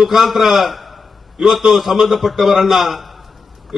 ಮುಖಾಂತರ ಇವತ್ತು ಸಂಬಂಧಪಟ್ಟವರನ್ನ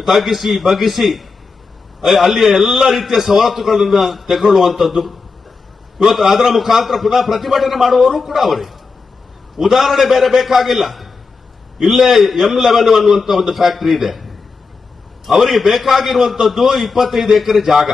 ತಗ್ಗಿಸಿ, ಬಗ್ಗಿಸಿ ಅಲ್ಲಿಯ ಎಲ್ಲ ರೀತಿಯ ಸವಲತ್ತುಗಳನ್ನ ತೆಗೊಳ್ಳುವಂಥದ್ದು ಇವತ್ತು ಅದರ ಮುಖಾಂತರ ಪುನಃ ಪ್ರತಿಭಟನೆ ಮಾಡುವವರು ಕೂಡ ಅವರೇ. ಉದಾಹರಣೆ ಬೇರೆ ಬೇಕಾಗಿಲ್ಲ. ಇಲ್ಲೇ ಎಂ ಲೆವೆನ್ ಅನ್ನುವಂತ ಒಂದು ಫ್ಯಾಕ್ಟರಿ ಇದೆ. ಅವರಿಗೆ ಬೇಕಾಗಿರುವಂತದ್ದು ಇಪ್ಪತ್ತೈದು ಎಕರೆ ಜಾಗ.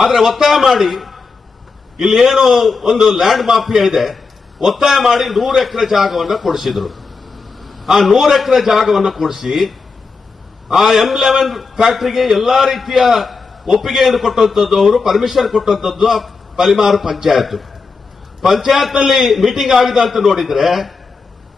ಆದ್ರೆ ಒತ್ತಾಯ ಮಾಡಿ, ಇಲ್ಲಿ ಏನು ಒಂದು ಲ್ಯಾಂಡ್ ಮಾಫಿಯಾ ಇದೆ, ಒತ್ತಾಯ ಮಾಡಿ ನೂರು ಎಕರೆ ಜಾಗವನ್ನ ಕೊಡಿಸಿದ್ರು. ಆ ನೂರು ಎಕರೆ ಜಾಗವನ್ನ ಕೊಡಿಸಿ, ಆ ಎಂ ಲೆವೆನ್ ಫ್ಯಾಕ್ಟರಿಗೆ ಎಲ್ಲಾ ರೀತಿಯ ಒಪ್ಪಿಗೆಯನ್ನು ಕೊಟ್ಟಂತದ್ದು ಅವರು ಪರ್ಮಿಷನ್ ಕೊಟ್ಟಂತದ್ದು ಆ ಪಲಿಮಾರು ಪಂಚಾಯತ್ ಪಂಚಾಯತ್ನಲ್ಲಿ ಮೀಟಿಂಗ್ ಆಗಿದೆ ಅಂತ ನೋಡಿದ್ರೆ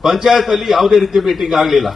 ಪಂಚಾಯತ್ ಅಲ್ಲಿ ಯಾವುದೇ ರೀತಿ ಮೀಟಿಂಗ್ ಆಗಲಿಲ್ಲ.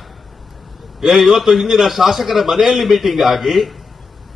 ಇವತ್ತು ಹಿಂದಿನ ಶಾಸಕರ ಮನೆಯಲ್ಲಿ ಮೀಟಿಂಗ್ ಆಗಿ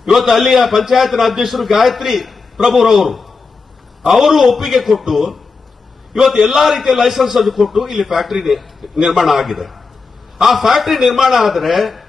ಇವತ್ತು ಅಲ್ಲಿಯ ಪಂಚಾಯತ್ನ ಅಧ್ಯಕ್ಷರು ಗಾಯತ್ರಿ ಪ್ರಭುರವರು. ಅವರು ಒಪ್ಪಿಗೆ ಕೊಟ್ಟು, ಇವತ್ತು ಎಲ್ಲಾ ರೀತಿಯ ಲೈಸೆನ್ಸ್ ಅದು ಕೊಟ್ಟು ಇಲ್ಲಿ ಫ್ಯಾಕ್ಟರಿ ನಿರ್ಮಾಣ ಆಗಿದೆ. ಆ ಫ್ಯಾಕ್ಟರಿ ನಿರ್ಮಾಣ ಆದರೆ,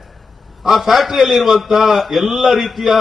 ಆ ಫ್ಯಾಕ್ಟರಿಯಲ್ಲಿ ಇರುವಂತಹ ಎಲ್ಲ ರೀತಿಯ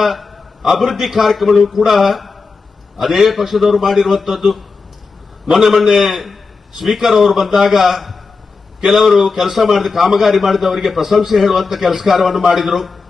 ಅಭಿವೃದ್ಧಿ ಕಾರ್ಯಕ್ರಮಗಳು ಕೂಡ ಅದೇ ಪಕ್ಷದವರು ಮಾಡಿರುವಂತದ್ದು. ಮೊನ್ನೆ ಮೊನ್ನೆ ಸ್ಪೀಕರ್ ಅವರು ಬಂದಾಗ ಕೆಲವರು ಕೆಲಸ ಮಾಡಿದ, ಕಾಮಗಾರಿ ಮಾಡಿದವರಿಗೆ ಪ್ರಶಂಸೆ ಹೇಳುವಂತ ಕೆಲಸ ಕಾರ್ಯವನ್ನು ಮಾಡಿದ್ರು.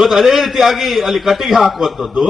ಇವತ್ತು ಅದೇ ರೀತಿಯಾಗಿ ಅಲ್ಲಿ ಕಟ್ಟಿಗೆ ಹಾಕುವಂಥದ್ದು,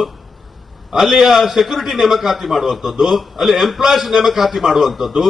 ಅಲ್ಲಿಯ ಸೆಕ್ಯೂರಿಟಿ ನೇಮಕಾತಿ ಮಾಡುವಂಥದ್ದು, ಅಲ್ಲಿ ಎಂಪ್ಲಾಯ್ಸ್ ನೇಮಕಾತಿ ಮಾಡುವಂಥದ್ದು,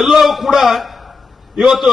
ಎಲ್ಲವೂ ಕೂಡ ಇವತ್ತು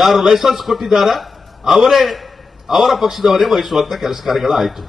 ಯಾರು ಲೈಸೆನ್ಸ್ ಕೊಟ್ಟಿದ್ದಾರ, ಅವರೇ, ಅವರ ಪಕ್ಷದವರೇ ವಹಿಸುವಂತ ಕೆಲಸ ಕಾರ್ಯಗಳಾಯಿತು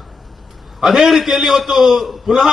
ಅದೇ ರೀತಿಯಲ್ಲಿ ಇವತ್ತು ಪುನಃ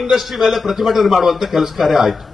ಇಂಡಸ್ಟ್ರಿ ಮೇಲೆ ಪ್ರತಿಭಟನೆ ಮಾಡುವಂತ ಕೆಲಸ ಕಾರ್ಯ ಆಯಿತು.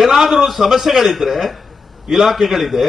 ಏನಾದರೂ ಸಮಸ್ಯೆಗಳಿದ್ರೆ, ಇಲಾಖೆಗಳಿದೆ,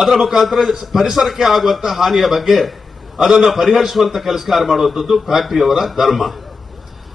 ಅದರ ಮುಖಾಂತರ ಪರಿಸರಕ್ಕೆ ಆಗುವಂತ ಹಾನಿಯ ಬಗ್ಗೆ ಅದನ್ನ ಪರಿಹರಿಸುವಂತ ಕೆಲಸ ಕಾರ್ಯ ಮಾಡುವಂಥದ್ದು ಫ್ಯಾಕ್ಟರಿಯವರ ಧರ್ಮ.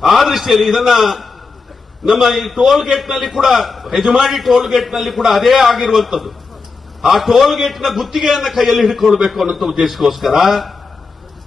ಆ ದೃಷ್ಟಿಯಲ್ಲಿ ಇದನ್ನ ನಮ್ಮ ಈ ಟೋಲ್ ಗೇಟ್ನಲ್ಲಿ ಕೂಡ, ಯಜಮಾನಿ ಟೋಲ್ ಗೇಟ್ನಲ್ಲಿ ಕೂಡ ಅದೇ ಆಗಿರುವಂತದ್ದು ಆ ಟೋಲ್ ಗೇಟ್ನ ಗುತ್ತಿಗೆಯನ್ನ ಕೈಯಲ್ಲಿ ಹಿಡ್ಕೊಳ್ಬೇಕು ಅನ್ನೋ ಉದ್ದೇಶಕ್ಕೋಸ್ಕರ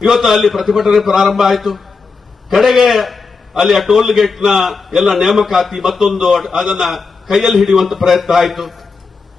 ಇವತ್ತು ಅಲ್ಲಿ ಪ್ರತಿಭಟನೆ ಪ್ರಾರಂಭ ಆಯಿತು. ಕಡೆಗೆ ಅಲ್ಲಿ ಆ ಟೋಲ್ ಗೇಟ್ನ ಎಲ್ಲ ನೇಮಕಾತಿ ಮತ್ತೊಂದು ಅದನ್ನ ಕೈಯಲ್ಲಿ ಹಿಡಿಯುವಂತ ಪ್ರಯತ್ನ ಆಯಿತು.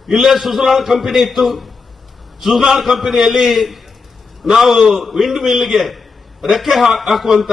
ಇಲ್ಲೇ ಸುಜಲಾನ್ ಕಂಪನಿ ಇತ್ತು. ಸುಜಲಾನ್ ಕಂಪನಿಯಲ್ಲಿ ನಾವು ವಿಂಡ್ ಮಿಲ್ಗೆ ರೆಕ್ಕೆ ಹಾಕುವಂತ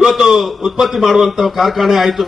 ಇವತ್ತು ಉತ್ಪತ್ತಿ ಮಾಡುವಂತ ಕಾರ್ಖಾನೆ ಆಯಿತು.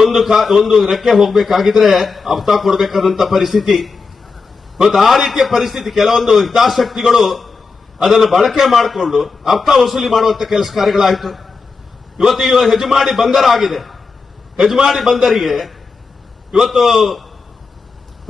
ಒಂದು ಒಂದು ರೆಕ್ಕೆ ಹೋಗಬೇಕಾಗಿದ್ರೆ ಅಪ್ತಾ ಕೊಡಬೇಕಾದಂತ ಪರಿಸ್ಥಿತಿ. ಇವತ್ತು ಆ ರೀತಿಯ ಪರಿಸ್ಥಿತಿ ಕೆಲವೊಂದು ಹಿತಾಸಕ್ತಿಗಳು ಅದನ್ನು ಬಳಕೆ ಮಾಡಿಕೊಂಡು ಹಪ್ತಾ ವಸೂಲಿ ಮಾಡುವಂತ ಕೆಲಸ ಕಾರ್ಯಗಳಾಯಿತು. ಇವತ್ತು ಇವ ಹೆಜಮಾಡಿ ಬಂದರ ಆಗಿದೆ. ಹೆಜಮಾಡಿ ಬಂದರಿಗೆ ಇವತ್ತು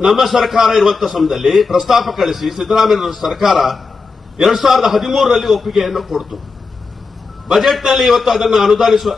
ನಮ್ಮ ಸರ್ಕಾರ ಇರುವಂತ ಸಮಯದಲ್ಲಿ ಪ್ರಸ್ತಾಪ ಕಳಿಸಿ ಸಿದ್ದರಾಮಯ್ಯ ಸರ್ಕಾರ ಎರಡ್ ಸಾವಿರದ ಹದಿಮೂರರಲ್ಲಿ ಒಪ್ಪಿಗೆಯನ್ನು ಕೊಡ್ತು. ಬಜೆಟ್ನಲ್ಲಿ ಇವತ್ತು ಅದನ್ನು ಅನುದಾನಿಸುವ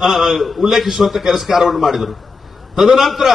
ಉಲ್ಲೇಖಿಸುವಂತ ಕೆಲಸ ಕಾರ್ಯವನ್ನು ಮಾಡಿದರು. ತದನಂತರ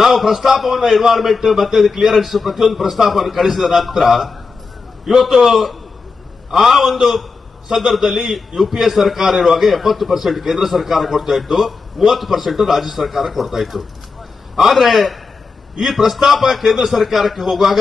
ನಾವು ಪ್ರಸ್ತಾಪವನ್ನು ಎನ್ವೈರನ್ಮೆಂಟ್ ಮತ್ತೆ ಕ್ಲಿಯರೆನ್ಸ್ ಪ್ರತಿಯೊಂದು ಪ್ರಸ್ತಾಪವನ್ನು ಕಳಿಸಿದ ನಂತರ ಇವತ್ತು ಆ ಒಂದು ಸಂದರ್ಭದಲ್ಲಿ ಯುಪಿಎ ಸರ್ಕಾರ ಇರುವಾಗ ಎಪ್ಪತ್ತು ಪರ್ಸೆಂಟ್ ಕೇಂದ್ರ ಸರ್ಕಾರ ಕೊಡ್ತಾ ಇತ್ತು, ಮೂವತ್ತು ಪರ್ಸೆಂಟ್ ರಾಜ್ಯ ಸರ್ಕಾರ ಕೊಡ್ತಾ ಇತ್ತು. ಆದರೆ ಈ ಪ್ರಸ್ತಾಪ ಕೇಂದ್ರ ಸರ್ಕಾರಕ್ಕೆ ಹೋಗುವಾಗ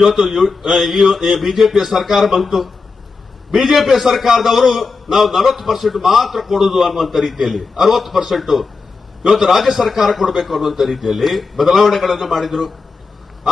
ಇವತ್ತು ಬಿಜೆಪಿ ಸರ್ಕಾರ ಬಂತು. ಬಿಜೆಪಿ ಸರ್ಕಾರದವರು ನಾವು ನಲವತ್ತು ಪರ್ಸೆಂಟ್ ಮಾತ್ರ ಕೊಡುದು ಅನ್ನುವಂತ ರೀತಿಯಲ್ಲಿ, ಅರವತ್ತು ಪರ್ಸೆಂಟ್ ಇವತ್ತು ರಾಜ್ಯ ಸರ್ಕಾರ ಕೊಡಬೇಕು ಅನ್ನುವಂತ ರೀತಿಯಲ್ಲಿ ಬದಲಾವಣೆಗಳನ್ನು ಮಾಡಿದ್ರು.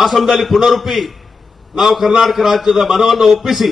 ಆ ಸಮಯದಲ್ಲಿ ಪುನರುಪಿ ನಾವು ಕರ್ನಾಟಕ ರಾಜ್ಯದ ಮನವನ್ನು ಒಪ್ಪಿಸಿ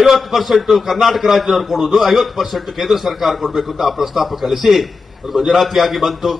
ಐವತ್ತು ಪರ್ಸೆಂಟ್ ಕರ್ನಾಟಕ ರಾಜ್ಯದವರು ಕೊಡುವುದು, ಐವತ್ತು ಪರ್ಸೆಂಟ್ ಕೇಂದ್ರ ಸರ್ಕಾರ ಕೊಡಬೇಕು ಅಂತ ಆ ಪ್ರಸ್ತಾಪ ಕಳಿಸಿ ಅದು ಮಂಜೂರಾತಿಯಾಗಿ ಬಂತು.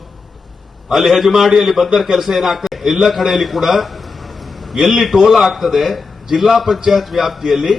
ಅಲ್ಲಿ ಹೆಜಮಾಡಿ ಅಲ್ಲಿ ಬಂದರ ಕೆಲಸ ಏನಾಗ್ತದೆ ಎಲ್ಲ ಕಡೆಯಲ್ಲಿ ಕೂಡ ಎಲ್ಲಿ ಟೋಲ್ ಆಗ್ತದೆ ಜಿಲ್ಲಾ ಪಂಚಾಯತ್ ವ್ಯಾಪ್ತಿಯಲ್ಲಿ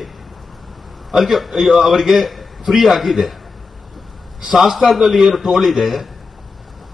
ಅದಕ್ಕೆ ಅವರಿಗೆ ಫ್ರೀ ಆಗಿದೆ. ಶಾಸ್ತಾನ್ನಲ್ಲಿ ಏನು ಟೋಲ್ ಇದೆ,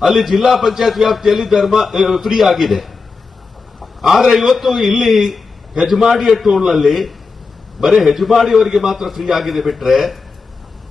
ಅಲ್ಲಿ ಜಿಲ್ಲಾ ಪಂಚಾಯತ್ ವ್ಯಾಪ್ತಿಯಲ್ಲಿ ಧರ್ಮ ಫ್ರೀ ಆಗಿದೆ. ಆದರೆ ಇವತ್ತು ಇಲ್ಲಿ ಹೆಜಮಾಡಿಯ ಟೋಲ್ನಲ್ಲಿ ಬರೀ ಹೆಜಮಾಡಿಯವರಿಗೆ ಮಾತ್ರ ಫ್ರೀ ಆಗಿದೆ ಬಿಟ್ರೆ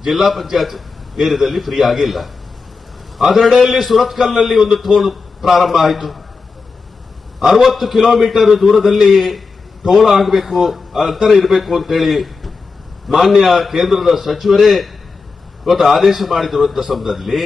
ಜಿಲ್ಲಾ ಪಂಚಾಯತ್ ಏರಿಯಾದಲ್ಲಿ ಫ್ರೀ ಆಗಿಲ್ಲ. ಅದರಡೆಯಲ್ಲಿ ಸುರತ್ಕಲ್ನಲ್ಲಿ ಒಂದು ಟೋಲ್ ಪ್ರಾರಂಭ ಆಯಿತು. ಅರವತ್ತು ಕಿಲೋಮೀಟರ್ ದೂರದಲ್ಲಿ ಟೋಲ್ ಆಗಬೇಕು, ಅಂತರ ಇರಬೇಕು ಅಂತೇಳಿ ಮಾನ್ಯ ಕೇಂದ್ರದ ಸಚಿವರೇ ಇವತ್ತು ಆದೇಶ ಮಾಡಿದಿರುವಂತಹ ಸಂದರ್ಭದಲ್ಲಿ.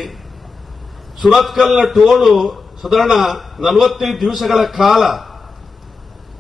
ಸುರತ್ಕಲ್ನ ಟೋಲು ಸಾಧಾರಣ ನಲವತ್ತೈದು ದಿವಸಗಳ ಕಾಲ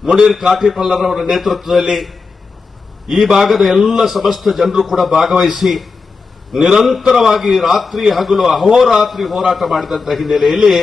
ಮುನೀರ್ ಕಾಟಿಪಲ್ಲರ್ ಅವರ ನೇತೃತ್ವದಲ್ಲಿ ಈ ಭಾಗದ ಎಲ್ಲ ಸಮಸ್ತ ಜನರು ಕೂಡ ಭಾಗವಹಿಸಿ ನಿರಂತರವಾಗಿ ರಾತ್ರಿ ಹಗಲು ಅಹೋರಾತ್ರಿ ಹೋರಾಟ ಮಾಡಿದಂತಹ ಹಿನ್ನೆಲೆಯಲ್ಲಿ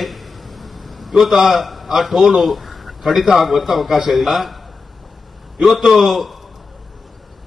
ಇವತ್ತು ಆ- ಟೋಲು ಕಡಿತ ಆಗುವಂತ ಅವಕಾಶ ಇಲ್ಲ. ಇವತ್ತು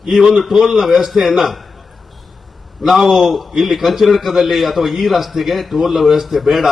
ಈ ಒಂದು ಟೋಲ್ನ ವ್ಯವಸ್ಥೆಯನ್ನ ನಾವು ಇಲ್ಲಿ ಕಂಚಿನಡ್ಕದಲ್ಲಿ ಅಥವಾ ಈ ರಸ್ತೆಗೆ ಟೋಲ್ನ ವ್ಯವಸ್ಥೆ ಬೇಡ.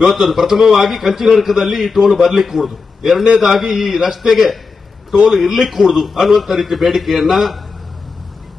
ಇವತ್ತು ಪ್ರಥಮವಾಗಿ ಕಂಚಿನಡ್ಕದಲ್ಲಿ ಈ ಟೋಲ್ ಬರ್ಲಿಕ್ಕೆ ಕೂಡುದು. ಎರಡನೇದಾಗಿ ಈ ರಸ್ತೆಗೆ ಟೋಲ್ ಇರ್ಲಿಕ್ಕೆ ಕೂಡುದು ಅನ್ನುವಂತ ರೀತಿ ಬೇಡಿಕೆಯನ್ನ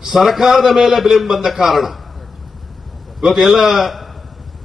ಸರ್ಕಾರದ ಮೇಲೆ ಬ್ಲೇಮ್ ಬಂದ ಕಾರಣ. ಇವತ್ತು ಎಲ್ಲ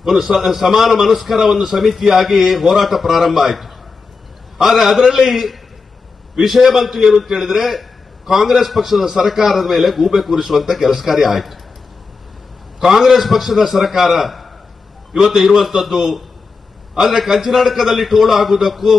ಒಂದು ಸಮಾನ ಮನಸ್ಕರ ಒಂದು ಸಮಿತಿಯಾಗಿ ಹೋರಾಟ ಪ್ರಾರಂಭ ಆಯಿತು. ಆದರೆ ಅದರಲ್ಲಿ ವಿಷಯ ಬಂತು ಏನು ಅಂತ ಹೇಳಿದ್ರೆ ಕಾಂಗ್ರೆಸ್ ಪಕ್ಷದ ಸರ್ಕಾರದ ಮೇಲೆ ಗೂಬೆ ಕೂರಿಸುವಂತ ಕೆಲಸ ಕಾರ್ಯ ಆಯಿತು. ಕಾಂಗ್ರೆಸ್ ಪಕ್ಷದ ಸರ್ಕಾರ ಇವತ್ತು ಇರುವಂತದ್ದು, ಆದರೆ ಕಂಚಿನಾಟಕದಲ್ಲಿ ಟೋಲ್ ಆಗುವುದಕ್ಕೂ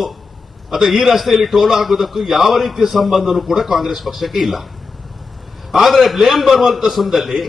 ಅಥವಾ ಈ ರಸ್ತೆಯಲ್ಲಿ ಟೋಲ್ ಆಗುವುದಕ್ಕೂ ಯಾವ ರೀತಿಯ ಸಂಬಂಧನೂ ಕೂಡ ಕಾಂಗ್ರೆಸ್ ಪಕ್ಷಕ್ಕೆ ಇಲ್ಲ. ಆದರೆ ಬ್ಲೇಮ್ ಬರುವಂತ ಸಮಯದಲ್ಲಿ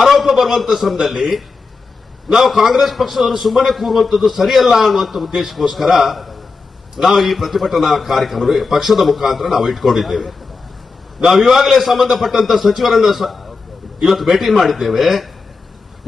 ಆರೋಪ ಬರುವಂತ ಸಮಯದಲ್ಲಿ ನಾವು ಕಾಂಗ್ರೆಸ್ ಪಕ್ಷದವರು ಸುಮ್ಮನೆ ಕೂರುವಂತದ್ದು ಸರಿಯಲ್ಲ ಅನ್ನುವಂಥ ಉದ್ದೇಶಕ್ಕೋಸ್ಕರ ನಾವು ಈ ಪ್ರತಿಭಟನಾ ಕಾರ್ಯಕ್ರಮ ಪಕ್ಷದ ಮುಖಾಂತರ ನಾವು ಇಟ್ಕೊಂಡಿದ್ದೇವೆ. ನಾವು ಇವಾಗಲೇ ಸಂಬಂಧಪಟ್ಟಂತ ಸಚಿವರನ್ನ ಇವತ್ತು ಭೇಟಿ ಮಾಡಿದ್ದೇವೆ.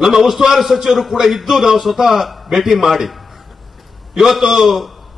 ನಮ್ಮ ಉಸ್ತುವಾರಿ ಸಚಿವರು ಕೂಡ ಇದ್ದು ನಾವು ಸ್ವತಃ ಭೇಟಿ ಮಾಡಿ. ಇವತ್ತು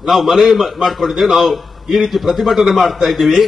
ನಾವು ಮನವಿ ಮಾಡ್ಕೊಂಡಿದ್ದೇವೆ. ನಾವು ಈ ರೀತಿ ಪ್ರತಿಭಟನೆ ಮಾಡ್ತಾ ಇದ್ದೀವಿ.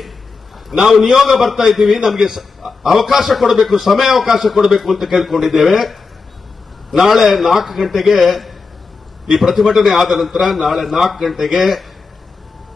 ನಾವು ನಿಯೋಗ ಬರ್ತಾ ಇದ್ದೀವಿ. ನಮಗೆ ಅವಕಾಶ ಕೊಡಬೇಕು ಸಮಯ ಅವಕಾಶ ಕೊಡಬೇಕು ಅಂತ ಕೇಳ್ಕೊಂಡಿದ್ದೇವೆ. ನಾಳೆ ನಾಲ್ಕು ಗಂಟೆಗೆ ಈ ಪ್ರತಿಭಟನೆ ಆದ ನಂತರ ನಾಳೆ ನಾಲ್ಕು ಗಂಟೆಗೆ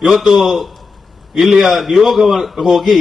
ಇವತ್ತು ಇಲ್ಲಿಯ ನಿಯೋಗ ಹೋಗಿ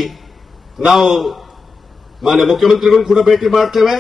ನಾವು ಮಾನ್ಯ ಮುಖ್ಯಮಂತ್ರಿಗಳನ್ನು ಕೂಡ ಭೇಟಿ ಮಾಡ್ತೇವೆ.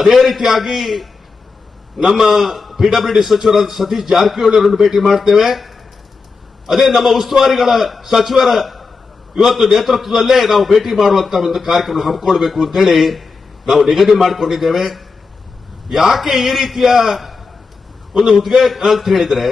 ಅದೇ ರೀತಿಯಾಗಿ ನಮ್ಮ ಪಿಡಬ್ಲ್ಯೂಡಿ ಸಚಿವರಾದ ಸತೀಶ್ ಜಾರಕಿಹೊಳಿ ಅವರನ್ನು ಭೇಟಿ ಮಾಡ್ತೇವೆ. ಅದೇ ನಮ್ಮ ಉಸ್ತುವಾರಿಗಳ ಸಚಿವರ ಇವತ್ತು ನೇತೃತ್ವದಲ್ಲೇ ನಾವು ಭೇಟಿ ಮಾಡುವಂತಹ ಒಂದು ಕಾರ್ಯಕ್ರಮ ಹಮ್ಮಿಕೊಳ್ಬೇಕು ಅಂತೇಳಿ ನಾವು ನಿಗದಿ ಮಾಡಿಕೊಂಡಿದ್ದೇವೆ. ಯಾಕೆ ಈ ರೀತಿಯ ಒಂದು ಉದ್ವೇಗ ಅಂತ ಹೇಳಿದ್ರೆ,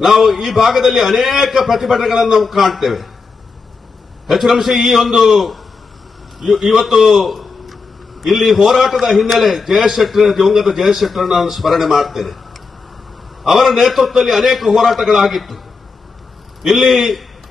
ನಾವು ಈ ಭಾಗದಲ್ಲಿ ಅನೇಕ ಪ್ರತಿಭಟನೆಗಳನ್ನು ನಾವು ಕಾಣ್ತೇವೆ. ಹೆಚ್ಚಿನಂಶ ಈ ಒಂದು ಇವತ್ತು ಇಲ್ಲಿ ಹೋರಾಟದ ಹಿನ್ನೆಲೆ ಜಯೇಶ್ ದಿವಂಗತ ನಾನು ಸ್ಮರಣೆ ಮಾಡ್ತೇನೆ. ಅವರ ನೇತೃತ್ವದಲ್ಲಿ ಅನೇಕ ಹೋರಾಟಗಳಾಗಿತ್ತು. ಇಲ್ಲಿ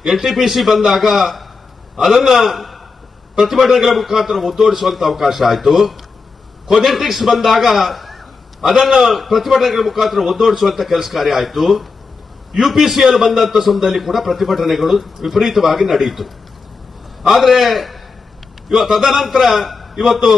ಎನ್ಟಿಪಿಸಿ ಬಂದಾಗ ಅದನ್ನ ಪ್ರತಿಭಟನೆಗಳ ಮುಖಾಂತರ ಒದ್ದೋಡಿಸುವಂತ ಅವಕಾಶ ಆಯಿತು. ಕೊಜೆಂಟಿಕ್ಸ್ ಬಂದಾಗ ಅದನ್ನು ಪ್ರತಿಭಟನೆಗಳ ಮುಖಾಂತರ ಒದ್ದೋಡಿಸುವಂತ ಕೆಲಸ ಕಾರ್ಯ ಆಯಿತು. ಯುಪಿಸಿಎಲ್ ಬಂದಂತ ಸಮಯದಲ್ಲಿ ಕೂಡ ಪ್ರತಿಭಟನೆಗಳು ವಿಪರೀತವಾಗಿ ನಡೆಯಿತು. ಆದರೆ ತದನಂತರ ಇವತ್ತು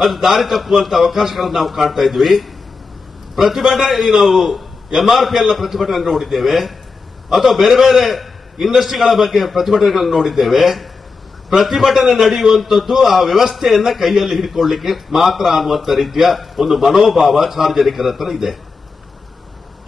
ಅದು ದಾರಿ ತಪ್ಪುವಂತ ಅವಕಾಶಗಳನ್ನು ನಾವು ಕಾಣ್ತಾ ಇದ್ವಿ. ಪ್ರತಿಭಟನೆ ನಾವು ಎಂಆರ್ಪಿಎಲ್ನ ಪ್ರತಿಭಟನೆ ನೋಡಿದ್ದೇವೆ. ಅಥವಾ ಬೇರೆ ಬೇರೆ ಇಂಡಸ್ಟ್ರಿಗಳ ಬಗ್ಗೆ ಪ್ರತಿಭಟನೆಗಳನ್ನು ನೋಡಿದ್ದೇವೆ. ಪ್ರತಿಭಟನೆ ನಡೆಯುವಂತದ್ದು ಆ ವ್ಯವಸ್ಥೆಯನ್ನ ಕೈಯಲ್ಲಿ ಹಿಡ್ಕೊಳ್ಳಿಕ್ಕೆ ಮಾತ್ರ ಅನ್ನುವಂತ ರೀತಿಯ ಒಂದು ಮನೋಭಾವ ಸಾರ್ವಜನಿಕರ ಇದೆ.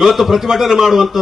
ಇವತ್ತು ಪ್ರತಿಭಟನೆ ಮಾಡುವಂತದ್ದು